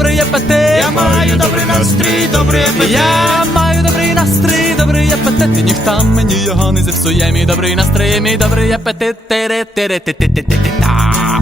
добрий апетит. Я маю добрий настрій, добрий апетит. Я маю добрий настрій, добрий апетит. І ніхто мені його не зіпсує, мій добрий настрій, мій добрий апетит. Тири-тири-ти-ти-ти-ти-та